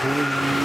Która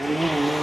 Ooh.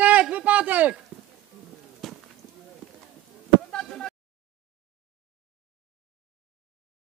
Wypadek! Wypadek!